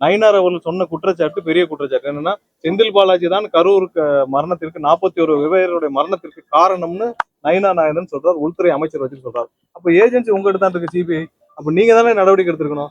நயினார் அவர்கள் சொன்ன குற்றச்சாட்டு பெரிய குற்றச்சாட்டு. என்னன்னா செந்தில் பாலாஜி தான் கரூர் க- மரணத்திற்கு நாற்பத்தி ஒரு விவசாயிகளுடைய மரணத்திற்கு காரணம்னு நயினா நாயகன் சொல்றார் உள்துறை அமைச்சர் வச்சு சொல்றார். அப்ப ஏஜென்சி உங்ககிட்ட தான் இருக்கு சிபிஐ. அப்ப நீங்க தானே நடவடிக்கை எடுத்திருக்கணும்?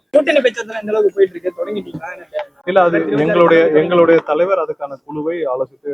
இருக்கு. இல்ல அது எங்களுடைய எங்களுடைய தலைவர் அதுக்கான குழுவை ஆலோசித்து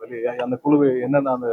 வெளியே அந்த குழுவை என்னென்ன அந்த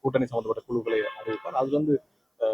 கூட்டணி சம்பந்தப்பட்ட குழுக்களை அறிவிப்பார் அது வந்து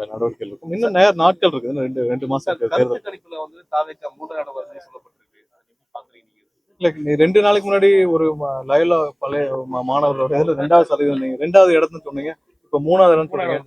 நடவடிக்கை இருக்கும். இன்னும் நேர நாட்கள் இன்னும் ரெண்டு ரெண்டு மாசம் இருக்கு. தேர்தல் கருத்து கணிப்புல வந்து தாவேக்கா மூன்றாவது வருஷம் சொல்லப்பட்டிருக்கு அதை எப்படி பாக்குறீங்க நீங்க? இல்ல நீ ரெண்டு நாளைக்கு முன்னாடி ஒரு லயோலா பழைய மாணவர்களோட இதுல ரெண்டாவது சதவீதம் நீங்க ரெண்டாவது இடம்னு சொன்னீங்க. இப்ப மூணாவது இடம்னு சொன்னீங்க.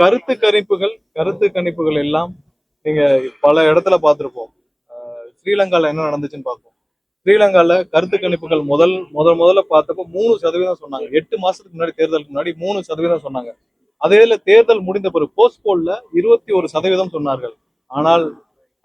கருத்து கணிப்புகள் கருத்து கணிப்புகள் எல்லாம் நீங்க பல இடத்துல பார்த்திருப்போம். ஸ்ரீலங்கால என்ன நடந்துச்சுன்னு பார்ப்போம். ஸ்ரீலங்கால கருத்து கணிப்புகள் முதல் முதல் முதல்ல பார்த்தப்போ மூணு சதவீதம் சொன்னாங்க. எட்டு மாசத்துக்கு முன்னாடி தேர்தலுக்கு முன்னாடி மூணு சதவீதம் சொன்னாங்க. அதேல தேர்தல் முடிந்த பிறகு போஸ்ட் போல்ல இருபத்தி ஒரு சதவீதம் சொன்னார்கள். ஆனால்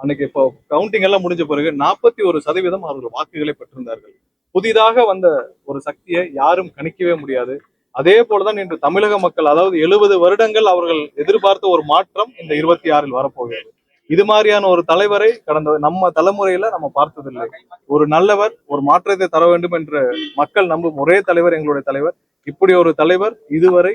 அன்னைக்கு இப்போ கவுண்டிங் எல்லாம் முடிஞ்ச பிறகு நாற்பத்தி ஒரு சதவீதம் அவர்கள் வாக்குகளை பெற்றிருந்தார்கள். புதிதாக வந்த ஒரு சக்தியை யாரும் கணிக்கவே முடியாது. அதே போலதான் இன்று தமிழக மக்கள் அதாவது எழுபது வருடங்கள் அவர்கள் எதிர்பார்த்த ஒரு மாற்றம் இந்த இருபத்தி ஆறில் வரப்போகிறது. இது மாதிரியான ஒரு தலைவரை கடந்த நம்ம தலைமுறையில நம்ம பார்த்ததில்லை. ஒரு நல்லவர் ஒரு மாற்றத்தை தர வேண்டும் என்று மக்கள் நம்பும் ஒரே தலைவர் எங்களுடைய தலைவர். இப்படி ஒரு தலைவர் இதுவரை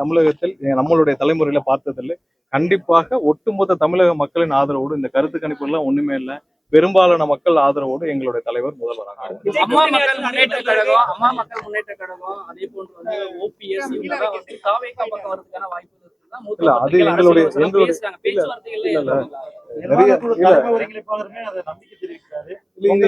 தமிழகத்தில் நம்மளுடைய தலைமுறையில பார்த்ததில்லை. கண்டிப்பாக ஒட்டுமொத்த தமிழக மக்களின் ஆதரவோடு இந்த கருத்து கணிப்பு எல்லாம் ஒண்ணுமே இல்லை. பெரும்பாலான மக்கள் ஆதரவோடு எங்களுடைய தலைவர் முதல்வராக அம்மா மக்கள் முன்னேற்ற கழகம் அம்மா மக்கள் முன்னேற்ற கழகம் அதே போன்று வந்து ஓபிஎஸ் இவங்கெல்லாம் வந்து தாவேக்கா பக்கம் வரதுக்கான வாய்ப்பு இருக்குதா? மூத்த இல்ல, அது எங்களுடைய- எங்களுடைய-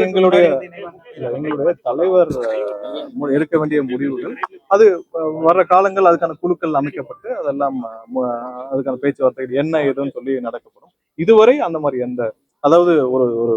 எங்களுடைய இல்ல, எங்களுடைய தலைவர் எடுக்க வேண்டிய முடிவுகள் அது வர்ற காலங்கள் அதுக்கான குழுக்கள் அமைக்கப்பட்டு அதெல்லாம் அதுக்கான பேச்சுவார்த்தைகள் என்ன ஏதுன்னு சொல்லி நடக்கப்படும். இதுவரை அந்த மாதிரி எந்த அதாவது ஒரு ஒரு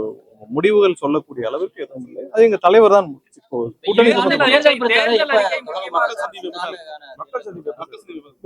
முடிவுகள் சொல்லக்கூடிய அளவுக்கு எதுவும் இல்லை. அது எங்க தலைவர் தான்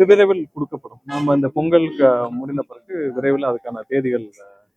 விரைவில் கொடுக்கப்படும். நம்ம இந்த பொங்கலுக்கு அஹ், முடிந்த பிறகு விரைவில் அதுக்கான தேதிகள்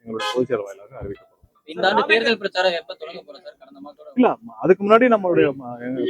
எங்களுடைய பொதுச்செயலர் வாயிலாக அறிவிக்கப்படும். இந்த ஆண்டு தேர்தல் பிரச்சாரம் எப்ப தொடங்க போறோம் சார்? இல்ல அதுக்கு முன்னாடி நம்மளுடைய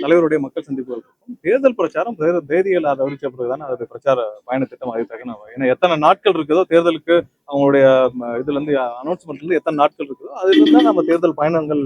தலைவருடைய மக்கள் சந்திப்புகள் இருக்கும். தேர்தல் பிரச்சாரம் தேதிகள் அதை அறிவிச்ச பிறகுதான் அதோட பிரச்சார பயண திட்டம் அறிவித்தாங்க ஏன்னா எத்தனை நாட்கள் இருக்குதோ தேர்தலுக்கு அவங்களுடைய இதுல இருந்து அனௌன்ஸ்மெண்ட்ல இருந்து எத்தனை நாட்கள் இருக்குதோ அதுல இருந்து நம்ம தேர்தல் பயணங்கள்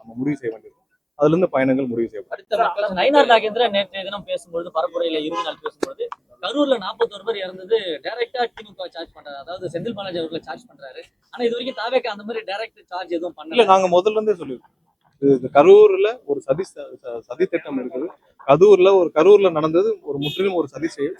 நம்ம முடிவு செய்ய வேண்டியிருக்கும் அதுல இருந்து பயணங்கள் முடிவு செய்யப்படும். நயினார் நாகேந்திரன் நேற்றைய தினம் பேசும்பொழுது பரப்புரையில இறுதி நாள் பேசும்பொழுது கரூர்ல 41 பேர் இறந்தது டைரக்டா திமுக சார்ஜ் பண்றாரு. அதாவது செந்தில் பாலாஜி அவர்களை சார்ஜ் பண்றாரு. ஆனா இது வரைக்கும் தாவேக்கா அந்த மாதிரி டைரக்ட் சார்ஜ் எதுவும் பண்ணல. நாங்க முதல்ல இருந்தே சொல்லியிருக்கோம். இது கரூர்ல ஒரு சதி ச- சதி திட்டம் இருக்குது. கரூர்ல ஒரு கரூர்ல நடந்தது ஒரு முற்றிலும் ஒரு சதி செயல்.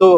ஸோ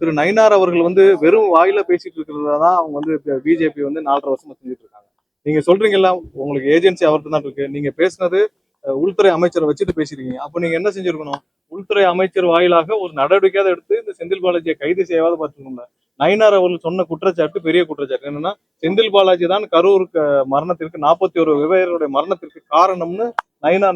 திரு நயினார் அவர்கள் வந்து வெறும் வாயில பேசிட்டு இருக்கிறதா தான் அவங்க வந்து பிஜேபி வந்து நாலரை வருஷமா செஞ்சுட்டு இருக்காங்க. நீங்க சொல்றீங்கல்ல உங்களுக்கு ஏஜென்சி அவர்கிட்ட தான் இருக்கு. நீங்க பேசுனது உள்துறை அமைச்சரை வச்சுட்டு பேசிருக்கீங்க. அப்போ நீங்க என்ன செஞ்சிருக்கணும்? உள்துறை அமைச்சர் வாயிலாக ஒரு நடவடிக்கையாவது எடுத்து இந்த செந்தில் பாலாஜியை கைது செய்யாவது பார்த்துக்கணும்ல. நயினார் அவர்கள் சொன்ன குற்றச்சாட்டு பெரிய குற்றச்சாட்டு. என்னன்னா செந்தில் பாலாஜி தான் கரூர் மரணத்திற்கு நாற்பத்தி ஒரு விவசாயிகளுடைய மரணத்திற்கு காரணம்னு நயினா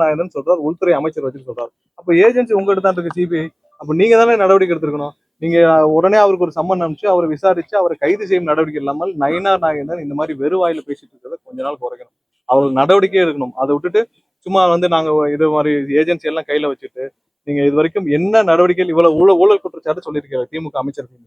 நாயகன் சொல்றார் உள்துறை அமைச்சர் வச்சு சொல்றாரு. அப்ப ஏஜென்சி உங்ககிட்ட தான் இருக்கு சிபிஐ. அப்ப நீங்க தானே நடவடிக்கை எடுத்திருக்கணும்? நீங்க உடனே அவருக்கு ஒரு சம்மன் அனுப்பிச்சு அவரை விசாரிச்சு அவரை கைது செய்யும் நடவடிக்கை இல்லாமல் நயினா நாயகன் இந்த மாதிரி வெறுவாயில பேசிட்டு இருக்கிறத கொஞ்ச நாள் குறைக்கணும். அவர் நடவடிக்கையே எடுக்கணும். அதை விட்டுட்டு சும்மா வந்து நாங்க இது மாதிரி ஏஜென்சி எல்லாம் கையில வச்சுட்டு நீங்க இது வரைக்கும் என்ன நடவடிக்கைகள் இவ்வளவு ஊழல் ஊழல் குற்றச்சாட்டு சொல்லியிருக்கிறார் திமுக அமைச்சர்கள்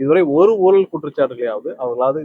இதுவரை ஒரு ஊழல் குற்றச்சாட்டுகளையாவது அவர்களாவது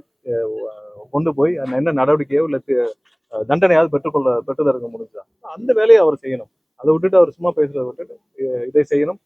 கொண்டு போய் அந்த என்ன நடவடிக்கையோ இல்ல தண்டனையாவது பெற்றுக்கொள்ள பெற்றுதற்க முடிஞ்சா அந்த வேலையை அவர் செய்யணும். அதை விட்டுட்டு அவர் சும்மா பேசுறதை விட்டுட்டு இதை செய்யணும்.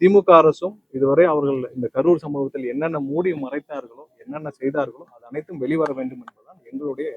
திமுக அரசும் இதுவரை அவர்கள் இந்த கரூர் சம்பவத்தில் என்னென்ன மூடி மறைத்தார்களோ என்னென்ன செய்தார்களோ அது அனைத்தும் வெளிவர வேண்டும் என்பதுதான் எங்களுடைய